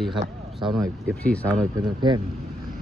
ดีครับสาวหน่อยเอฟซีสาวหน่อยเป็นแพง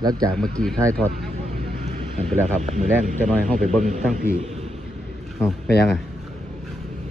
หลังจากเมื่อกี้ท้ายทอดมันไปแล้วครับ มือแรงจะน้อยเข้าไปเบิ้งทั้งปีเอาไปยังอะ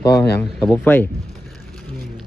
ต่อหยังระบบไฟ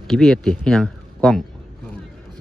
กี่ปีเอติยังกล้อง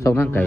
ต้องนั่งไก่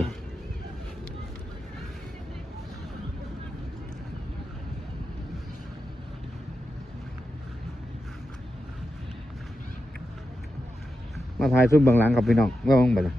มาถ่ายซุ้มเบางหลังครับพี่น้องว่าบ้างไปนะ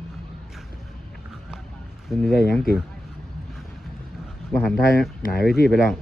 มันได้หยังกี่มาหันไทยหนายไปที่ไปแล้ว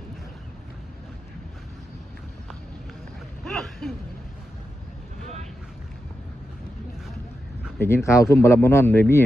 ได้ยินข่าวซุ่มบาลามานอนเลยมี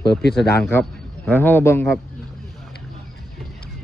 เปิดพิสดารครับแล้วเข้ามาเบิ่งครับ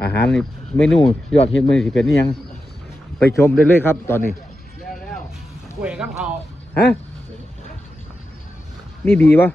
อาหารนี่เมนูยอดฮิตมันสิเป็นอิหยัง ไปชมได้เลยครับ ตอนนี้แล้วแล้วกล้วยกับเขาฮะมีบีปะ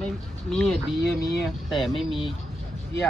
ไม่มีดีมีแต่ไม่มีเยี่ย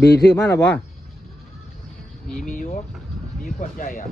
บีซื้อมาแล้วปะดีมีอยู่ดีขวดใหญ่อะ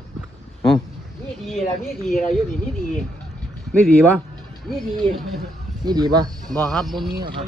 อ๋อนี่ดีแล้วนี่ดีแล้วอยู่นี่นี่ดีมีดีปะนี่ดีมีดีปะบอกครับบนนี้ครับ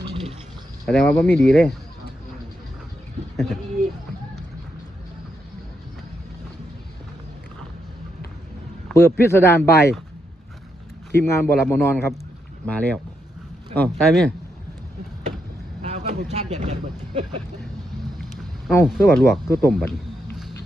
แสดงว่าบ่มีดีเลยนี่ดีเปิดพิสดารบายทีมงานบอลบนอนครับ มาแล้วเอ้าได้ไหมเอาก็รสชาติแบบแบบเบิดเอ้าคือว่าลวกคือต้มบัดนี้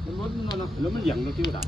มันรสมันนอนแล้วมันหยังเราที่ว่า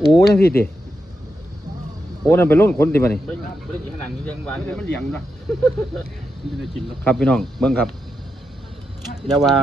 โอ้ยังสิติโอ้นั่นเป็นล้นขนติบัดนี้ไม่ไม่ได้กินขนาดนี้ยังหวานมันหยังนะมันจะกินเนาะครับพี่น้องเบิ่งครับอย่าว่า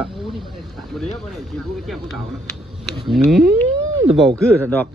วันนี้วันนี้กินผู้แก้มผู้สาวนะอืมจะบอกคือสันดอก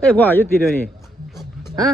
เฮ้ยพ่ออยุติเดี๋ยวนี้ ฮะ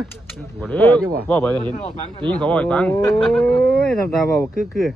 บ่ได้พ่ออยู่บ่พ่อบ่ได้เห็นได้ยินเขาบอกให้ฟังโอ้ยทำตาบอกคือคือ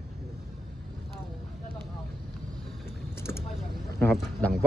นะครับดังไฟ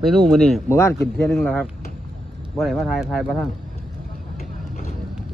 เมนูมื้อนี้มื้อวานกินเที่ยนึงแล้วครับบ่ได้มาทายทายบ่ทั้ง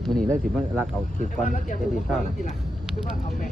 มื้อนี้เลยสิมาลักเอาคิดก่อนเฮ็ดดีเช้าน่ะคือว่าเอาแม่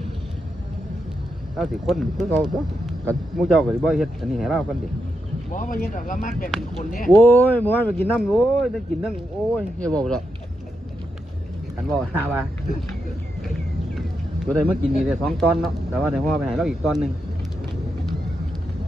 เราสิคนคือเขาตัวกับหมู่เจ้าก็สิบ่เฮ็ดอันนี้ให้เรากันดิ บอกว่าเย็นแบบละมัดแบบเป็นคนเนี่ยโอ้ยมื้อวานไปกินน้ำโอ้ยได้กินนั่งโอ้ยอย่าบอกหรอกกันบอกหาว่าตัวใดมากินนี่ได้สองตอนเนาะแต่ว่าในห่อไปให้เราอีกตอนหนึง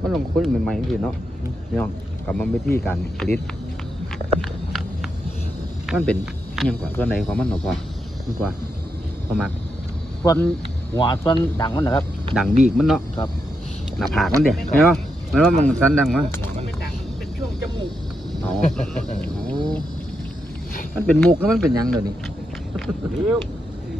มันลงคนใหม่ๆสิเนาะพี่น้องกลับมาไปที่การผลิตมันเป็นอิหยังกว่าส่วนไหนของมันหนอพอมันกว่าประมาณส่วนหัวส่วนดังมันนะครับ ดังบีกมันเนาะครับหน้าผากมันเด็กเห็นปะ มันว่ามันสันดังมั้ยมันเป็นดังเป็นช่วงจมูกอ๋อโอ้มันเป็นมุกแล้วมันเป็นหยังเดี๋ยวนี้เดี๋ยว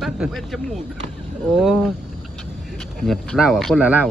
ตั้งเป็นจมูกโอ้เหงียดเหล้าอะคนละเหล้า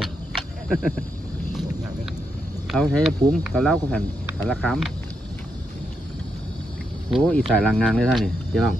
เอาใช้ภูมิกับเหล้าก็แผ่นสารคามโอ้อีสายลางงางเลยท่านนี่เจ้าน้อง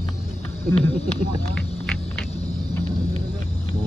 โอ้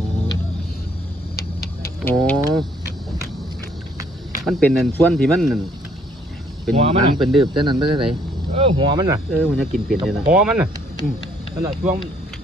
โอ้ มันเป็นอันส่วนที่มันนั่นเป็นหนังเป็นดืบแต่นั้นไม่ใช่ไรเออหัวมันน่ะเออมันจะกินเปลี่ยนเลยนะ คอมันน่ะอืม นั่นน่ะช่วง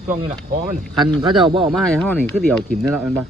ช่วงนี้ล่ะคอมันน่ะคันเขาจะเอาบ่ออกมาให้เฮานี่คือเดียวถิ่มได้แล้วแมันปะ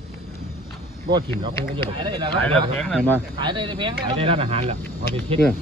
บ่ถิ่มแล้วคงก็จะขายได้แล้วขายแล้วแพงเห็นปะ ขายได้แพงขายได้ร้านอาหารล่ะเอาไปเทศเนี่ย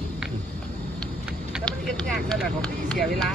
แต่มันเก็บยากนั่นแหละผมที่เสียเวลา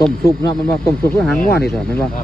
ต้มซุปเนาะมันว่าต้มซุปเพื่อหางงัวนี่เถอะแมันว่าเ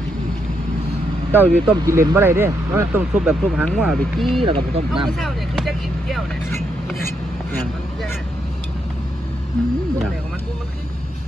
จ้าอยู่ต้มกินเลนบ่ได้เด้แล้วต้มซุปแบบซุปหางงัวไปจี้แล้วก็ไปต้มเอาน้ำไม่เศร้าเนี่ยคือจะกินเที่ยวเนี่ยเนี่ยมันยากอืมต้มอยากเนี่ยของมันมันคือ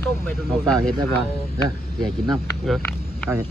ต้มไปโดนเอาฟ้าเฮ็ดได้ป่ะเด้ออยากกินน้ำเออฟ้าเฮ็ด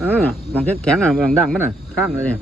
เออมองแข็งๆอะมองดังมันอะข้างเลยเนี่ย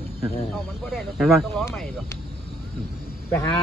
เอามันก็ได้เห็นปะต้องร้อยใหม่หรอไปหา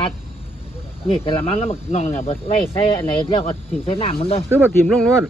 นี่กระมังน้ำมันน้องเนี่ยบ่ไว้ใส่อันไหนแล้วก็ทิ้งใส่น้ำมันเลยคือบ่ถิ่มลงรถ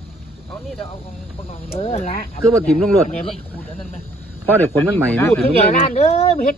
เอานี่เดี๋ยวเอาของพวกน้อง เออละคือบ่ถิ่มลงรถเนี่ยมันขูดอันนั้นไหมเพราะเดี๋ยวขนมันใหม่นะพูดถิ่ถึมงลงอย่างเลยนั้นเด้อเฮ็ด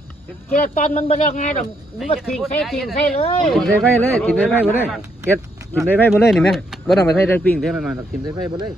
เจอตอนมันบ่แล้วไงดอกมันก็ทิ้งใส่ทิ้งใส่เลยถิ่มใส่ไฟเลยถิ่มใส่ไฟบ่เลยเฮ็ดถิ่มใส่ไฟบ่เลยนี่แม่บ่ต้องไปใส่ได้ปิ้งเท่านั้นหรอกถิ่มใส่ไฟบ่เลย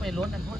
ไม่ล้นอันพูด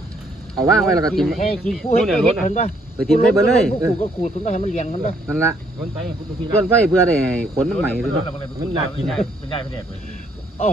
เอาว่างไว้แล้วก็ถิ่มแค่ทิ้งผู้ให้เฮ็ดเห็นป่ะไปถิ่มใส่บ่เลยเออกูก็ขูดถึงก็ให้มันเลี้ยงกันเด้อนั่นละล้นไปคุณดูพี่ส่วนไฟเพื่อได้ให้ขนมันใหม่ด้วยเนาะมันน่ากินเป็นใหญ่เป็นแดกเลย อ๋อ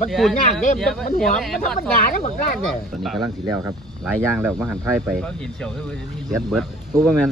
มันขูดยากเด้มันมันหัวมันธรรมดาแล้วมันกล้าเด้อตอนนี้กำลังสีแล้วครับ หลายอย่างแล้วมาหันไพ่ไปก็เห็นเฉียวให้เลยนี่เสียดเบิดรู้ป่ะแมน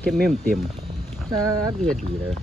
เข้มเม่มเต็มสาดเฮ็ดดีเลย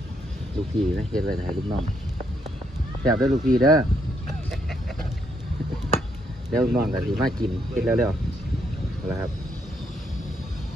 ลูกพี่นะเฮ็ดไว้ให้ลูกน้องแซ่บได้อลูกพี่เด้อเดี๋ยวลูกน้องกันสิมากินเฮ็ดแล้วแล้วเอาละครับ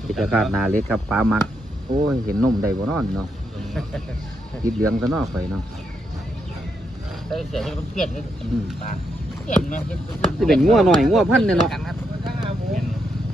กิจการนาเล็กครับปลาหมักโอ้ยเห็นนมได้บ่นอนเนาะติดเหลืองซะเนาะไปเนาะใส่เสียให้มันเปลี่ยนเลยอืมปลาเปลี่ยนไหมสิเป็นงัวหน่อยงัวพันธุ์เนี่ยเนาะ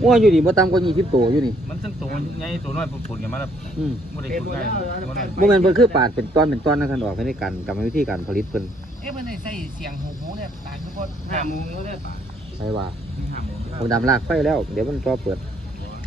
งัวอยู่นี่บ่ต่ำกว่า20ตัวอยู่นี่ มันตั้งตัวใหญ่ตัวน้อยปุ่นๆกันมาแล้วอืมบ่ได้ตัวใหญ่บ่ได้บ่แม่นเพิ่นคือปาดเป็นตอนเป็นตอนนะท่านออกในการกรรมวิธีการผลิตเพิ่นเอ๊ะมันใส่เสียงหูหูเนี่ยตายทุกคนห้าโมงแล้วเนี่ยป่าใช่ว่าห้าโมงเอาดำลากไฟแล้ว เดี๋ยวมันก็เปิด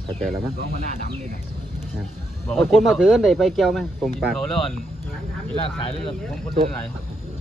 เข้าใจแล้วมั้งร้องมาหน้าดำเลยนะเอาคนมาถือกันได้ไปเกี่ยวไหมผมปากเขาแล้วอ่อนกีฬาสายเลยผมคนเป็นไร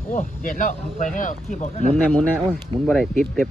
โอ้เด็ดแล้วไปแล้วที่บอกหมุนแน่หมุนแน่โอ้ยหมุนบ่ได้ติดเต็บ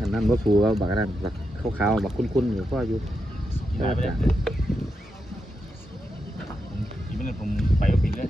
อันนั้นบ่สูว่าบักอันนั้นบักขาวๆบักคุ้นๆอยู่พ่ออยู่ได้ไปเลยอีกไม่นานผมไปก็ปิดเลย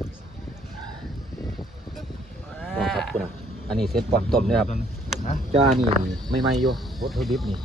ลองครับคุณอะอันนี้เซ็ตก่อนต้มเนี่ยครับจ้านี่นี่ไม่ไหม่อยู่วัตถุดิบนี่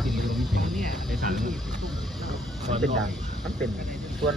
มันจะกินลมเนี่ยในสันมันเป็นดังมันเป็นส่วน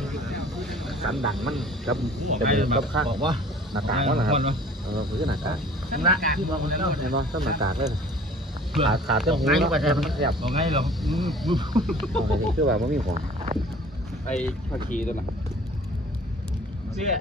สันดังมันกับบอกจไปมูกกับข้างบอกว่าหน้ากากมันนะครับเออคือหน้ากากละที่บอกแล้วเห็นบ่ต้องหน้ากากเลยเพื่อขาดขาดเจ้าหูเนาะมันแสบบอกไงหรอตรงนี้คือว่ามันมีของไอ้ผักชีตัวน่ะเสีย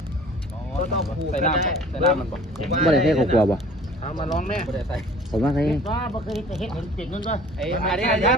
ใส่น้ำใส่น้ำมันบอกบ่ได้ใส่ข้าวกลัวบ่ เอามาลองแม่ไม่ได้ใส่ผมว่าใส่ว่าบ่เคยไปเฮ็ดเห็นติดนั่นด้วยไอ้อันนี้อันนี้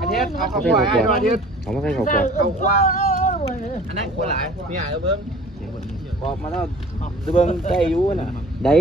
อันนี้เอาข้าวใส่คั่วข้าวกลัวอันนี้ผมว่าใส่ข้าวกลัวข้าวคั่วอันนั้นคั่วหลายมีอะไรเบิ้มบอกมาแล้วเบิ้งได้อยู่น่ะได้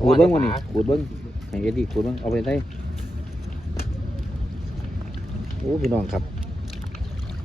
ขูดเบิ้งวันนี้ขูดเบิ้งให้เอ็ดดี้ขูดเบิ้งเอาไปใส่โอ้พี่น้องครับ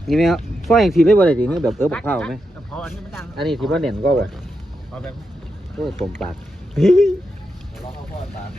นี่ไหมครับฟ้าอย่างสีเลยบ่ได้สิแบบเออบักข้าวไหมพออันนี้มันดังอันนี้ที่ว่าเน่นก็แบบเอาแบบโอ้ยผมปาก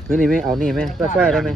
คือนี่ไหมเอานี่ไหมก็ไฟได้ไหม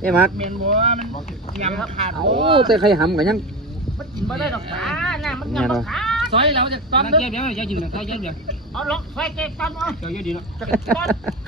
เอ้มักเมนบัวมันยำขาดโอ้แต่ใครหำกันยังมันกินบ่ได้ดอกปลาน่ะมันยำขาดซอยเราจะตอนเดียวเดี๋ยวอย่ายืนซอยเดียวเดี๋ยวเอาลองไฟเก็บตอนเอาเดี๋ยวเยอะดีเนาะ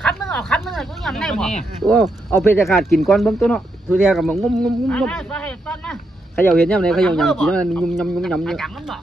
คัดนึงเอาคัดนึงเอายำได้บ่โอ้เอาไปจะขาดกินก่อนเบิ่งตัวเนาะทุเรียนกับมันงุ้มงุ้มงุ้มอันงุ้มนั้นก็ให้ตอนนะเขย่าเห็นยังไงขย่ายำกินมันยุ่มยำยุ่มยำอาเยอะจังมันบ่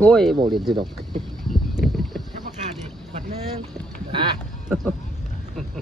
โอ้ยบอกเรียนสิดอกถ้าประกาศดิบัดนึงอะโ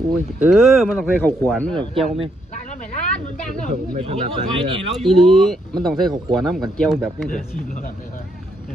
อ้ยเออ มันต้องใส่ข้าวขวานมันแบบเจียวไหมร้านนั้นไม่ร้านมันดังเนาะไม่ถนัดแต่เนี่ยเราอีลีมันต้องใส่ข้าวขวานน้ำกันเจียวแบบนี้เลย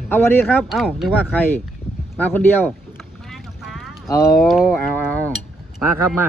เอาวัสดีครับ เอ้านึกว่าใคร มาคนเดียว มากับปลาเอาเอาเอามาครับมา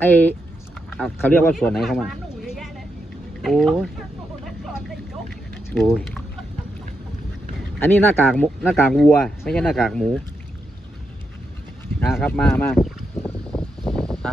ไอเอาเขาเรียกว่าส่วนไหนเข้ามา โอ้ยโอ้ยอันนี้หน้ากากหมูหน้ากากวัว ไม่ใช่หน้ากากหมูนะครับมามา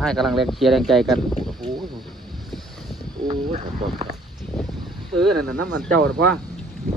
ให้กำลังแรงเชียร์แรงใจกันโอ้โหโอ้ยขอบคุณครับเออนั่นน่ะน้ำมันเจ้าหรือเปล่า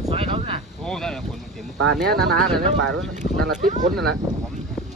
ซอยเขาน่ะโอ้ได้แล้วคนมันเต็มป่านเนี้ยหนาๆเลยนะป่านนั้นนั่นละติดคนนั่นแหละ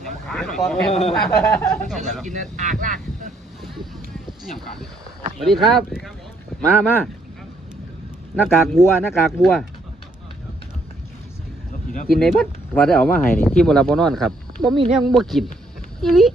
ยังขาดตอนแก่กินอากลากยังขาดสวัสดีครับ มามาหน้ากากวัวหน้ากากวัว กินในเบัดว่าได้เอามาให้นี่ที่มลาบนอนครับบ่มีแนวบ่กินอีหลิ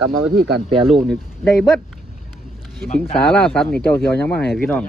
กรรมวิธีการแปรรูปนี่ได้เบิดสิงสาราสัตว์นี่เจ้าเสียวยังมาให้พี่น้อง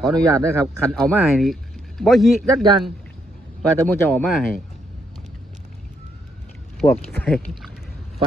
ขออนุญาตด้วยครับคันเอามาให้นี่บ่หิยักอยังว่าแต่หมูเจ้าเอามาให้พวกไฟไฟ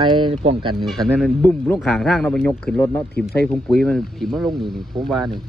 ป้องกันนี่คันแม่นมันบุ้มลงข้างทางเนาะมันยกขึ้นรถเนาะถิ่มใส่ถุงปุ๋ยมันถิ่มมันลงนี่นี่ผมว่านี่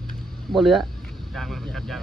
บ่เหลือจางมันกัดยาง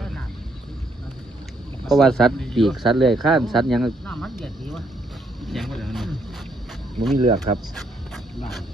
เพราะว่าสัตว์ปีกสัตว์เลื้อยคลานสัตว์หยังน้ำมันเดือดดีวะแข็งไปแล้วนี่บ่มีเลือกครับ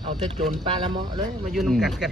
เอาแต่โจรปลาละเมาะเลยมาอยู่น้ำกัดกัน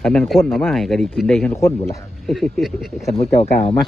คันแมันคนเอามาให้ก็ดีกินได้คันคนบ่ล่ะคันพวกเจ้ากล้าเอามา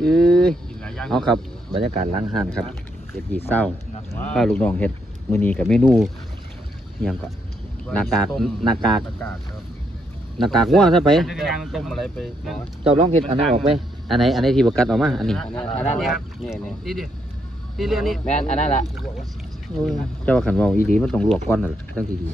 เอ้ยกินหลายอย่างเอาครับ บรรยากาศล้างห้านครับเฮ็ดดีเศร้าป้าลูกน้องเฮ็ดมื้อนี้กับเมนูอิหยังก็หน้ากากหน้ากากหน้ากากง่วงซะไปต้มอะไรไปเจ้าลองเฮ็ดอันนั้นออกไปอันไหนอันไหนที่บ่กัดออกมาอันนี้อันนั้นครับนี่นี่นี่ดินี่เรื่องนี้แม่นอันนั้นละโอ้ย เจ้าว่าคันเว้าอีดีมันต้องลวกก่อนนั่นแหละจังสิดี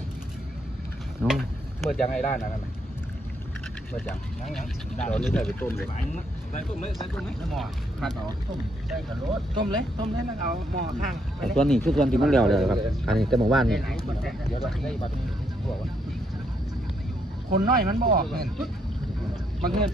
เนาะเมื่อยังไงด้านนั้นน่ะเมื่อยังเราเลยใส่ไปต้มเลยใส่ต้มเลยใส่ต้มเลยหม้อขัดเอาต้มใส่กับรสต้มเลยต้มเลยแล้วเอาหม้อข้างไปเลยส่วนนี้คือส่วนที่มันแล้วแล้วครับ อันนี้แต่หมู่บ้านนี่เดี๋ยวเราได้บัตรคนน้อยมันบอกเงินบางเงิน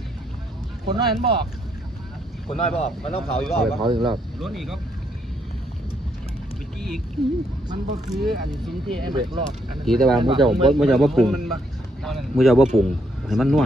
คนน้อยมันบอก คนน้อยบอกมันต้องเผาอีกรอเอาบไปเผาอีกรอบรถนี่ก็บิกกี้ อีก มันบ่คืออันสิ่งที่ไอ้หมักรอบอันนั้นทีแต่ว่าหมูเจ้าบ่หมูเจ้าบ่ปรุง มันบ่หมูเจ้าบ่ปรุงให้มันนัว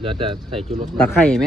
เหลือแต่ใส่จุรสตะไคร้ไหม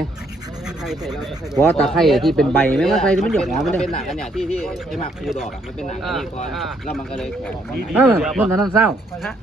ใครใส่แล้วจะใส่เพราะว่าตะไคร้ที่เป็นใบไหมมันใส่ที่มันหยกหอมมัมันนเป็เนี่ยนหนังอันเนี้ยที่ที่ไอ้หมากคูดอกอะมันเป็นหนังอันนี้ก่อนแล้วมันก็เลยแข็งเออนั่นนั่นเศร้า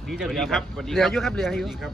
ดีจังดีครับสวัสดีเหลืออยู่ครับเหลืออยู่ครับ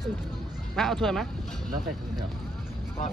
มาเอาถ้วยมาแล้วใส่ถุงเดียว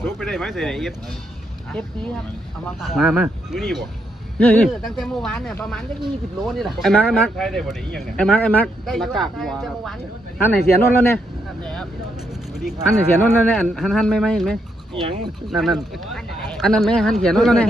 ลุกไปได้ไหมใส่ไหนเอ็ดเอฟซีครับเอามาฝากมามามื้อนี้บ่ นี่นี่ตั้งแต่เมื่อวานเนี่ยประมาณสักยี่สิบโลนี่แหละไอ้มาร์คไอ้มาร์คใช้ได้บ่ได้อีหยังเนี่ยไอ้มาร์คไอ้มาร์คได้อยู่ครับได้ตั้งแต่เมื่อวานหันไหนเสียนนท์แล้วเนี่ยครับเนี่ยครับสวัสดีครับหันไหนเสียนนท์แล้วเนี่ยอันหันหันไม่ไม่เห็นไหมอีหยังนั่นนั่นอันนั้นไหมหันเสียนนท์แล้วเนี่ย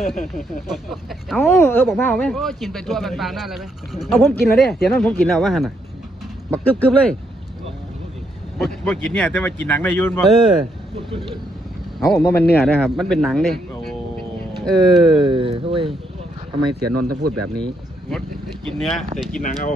เอาเออบอกพ่อไหมโอ้กินไปทั่วมันปานนั่นเลยไหมเอาผมกินแล้วเด้เสียนนท์ผมกินแล้วว่าหันน่ะบักกึบกึบเลยบ่บ่กินเนี่ยแต่ว่ากินหนังได้อยุ่นบ่เออเอาออกมามันเนื้อนะครับ มันเป็นหนังดิโอ้เออโอ้ย ทำไมเสียนนท์ต้องพูดแบบนี้ งดกินเนื้อแต่กินหนังเอา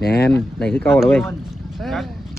แมนไหนคือเก่าแล้วเว้ย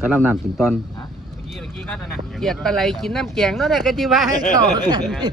กระลำน้ำถึงตอนเมื่อกี้เมื่อกี้ก็นั่นน่ะเกลียดปลาไหลกินน้ำแกงเนาะเนี่ยกะจิว่าให้เขา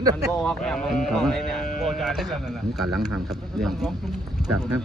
มันบอกเนี่ยมันบอกเลยเนี่ยโอ้จานได้แล้วนั่นน่ะผมการล้างทางครับเรื่องจากนะ